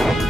you.